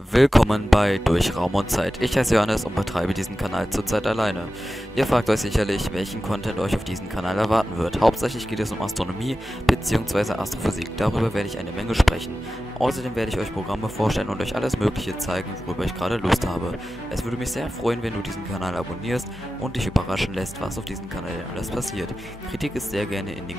Willkommen bei Durch Raum und Zeit. Ich heiße Johannes und betreibe diesen Kanal zurzeit alleine. Ihr fragt euch sicherlich, welchen Content euch auf diesem Kanal erwarten wird. Hauptsächlich geht es um Astronomie bzw. Astrophysik. Darüber werde ich eine Menge sprechen. Außerdem werde ich euch Programme vorstellen und euch alles mögliche zeigen, worüber ich gerade Lust habe. Es würde mich sehr freuen, wenn du diesen Kanal abonnierst und dich überraschen lässt, was auf diesem Kanal alles passiert. Kritik ist sehr gerne in den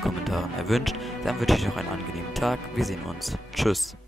Kommentaren erwünscht. Dann wünsche ich euch einen angenehmen Tag. Wir sehen uns. Tschüss.